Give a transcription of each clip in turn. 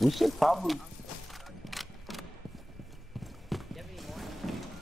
We should probably.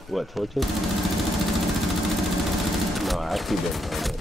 What, torches? No, I actually didn't find it.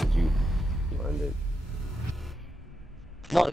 Did you find it? No,